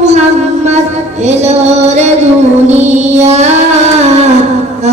মুহাম্মদ এলো রে দুনিয়া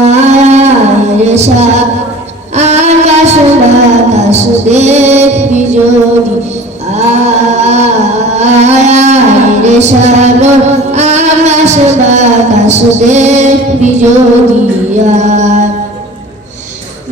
আয়ের সাপ। আকাশ বাতাস দেখবি যদি। আয়ের সাগর, আকাশ বাতাস দেখবি যদি।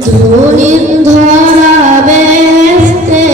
ধনির ধরা বেস্তে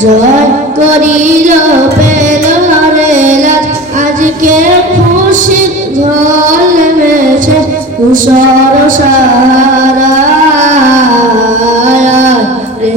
জয় করিল পেল ঝল মেছে কুশল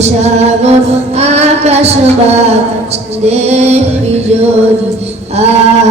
সাগর, আকাশ বাতাস দেখবি যদি আয়।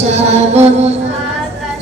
সাগর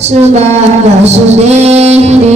সুবাস দেখবি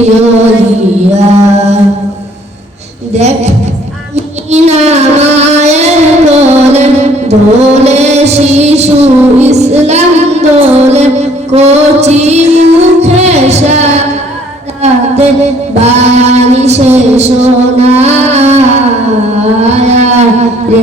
দেখ মায়ের দোলে শিশু ইসলাম সে সোনায়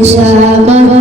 সাগর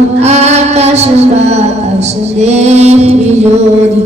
আকাশ বাতাস দেখবি যদি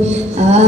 আয়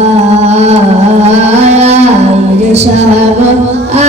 সাগর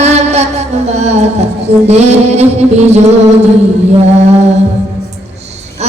আকাশ বাতাস দেখবি জড়িয়া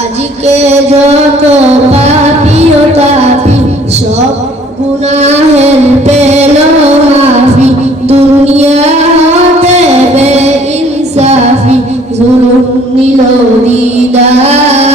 আজকে যত পাপি ও তাপি সব গুনাহের জুলুম নিল বিদায়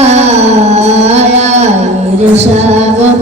সাগর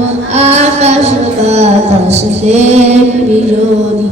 আকাশ বাতাস দেখবি যদি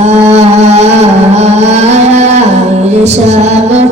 আয় সাগর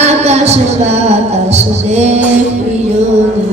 আকাশ বাতাস দেখবি যদি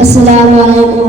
আসসালামু আলাইকুম